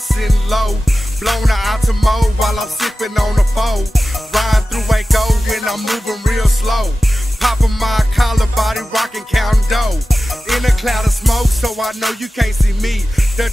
sitting low. Blown out to mode while I'm sipping on the foe. Ride through Waco and I'm moving real slow. Popping my collar body, rocking, counting dough. In a cloud of smoke, so I know you can't see me.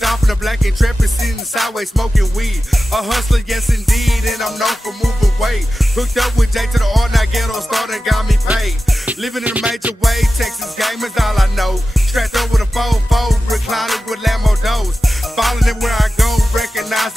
Off in the black and intrepid, sitting sideways, smoking weed. A hustler, yes indeed, and I'm known for moving weight. Hooked up with Jay to the all night ghetto start and got me paid. Living in a major way, Texas game is all I know. Strapped a fold, fold, reclining with Lambo doors. Following it where I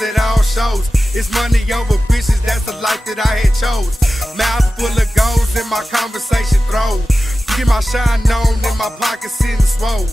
it all shows. It's money over bitches, that's the life that I had chose. Mouth full of goals and my conversation throw. Get my shine on in my pocket sitting swole.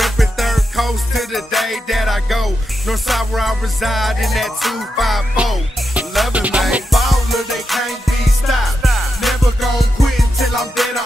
Reppin' third coast to the day that I go. North side where I reside in that 254. Love it, man. I'm a baller, they can't be stopped. Never gon' quit until I'm dead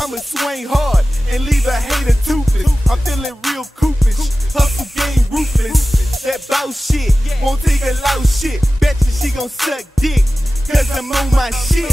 I'ma swing hard and leave a hater toothless. I'm feeling real coopish. Hustle game ruthless. That bout shit won't take a loud shit. Betcha she gon' suck dick. Cause I'm on my shit.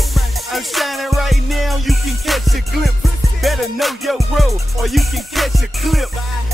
I'm shining right now, you can catch a glimpse. Better know your role or you can catch a clip.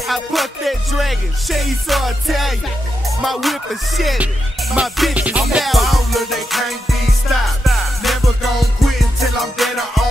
I puff that dragon, shades are Italian. My whip is Chevy, my bitch is I'm a baller, they can't be stopped. Never gon' quit until I'm dead or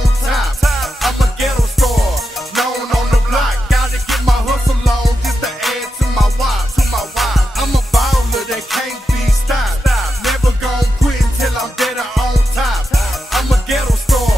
they can't be stopped. Never gon' quit until I'm dead on top. I'm a ghetto star,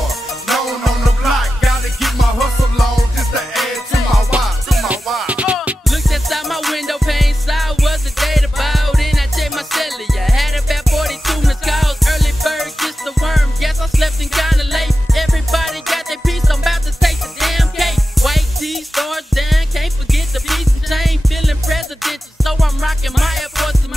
known on the block. Gotta get my hustle on just to add to my wop, to my wop. Uh, looked outside my window pane, saw was the to bow. Then I checked my cellular, had about 42 missed calls. Early bird kissed the worm, guess I slept in kinda late. Everybody got their piece, I'm about to take the damn cake. White tee, stars down, can't forget the piece and chain. Feeling presidential, so I'm rocking my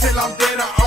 till I'm dead. I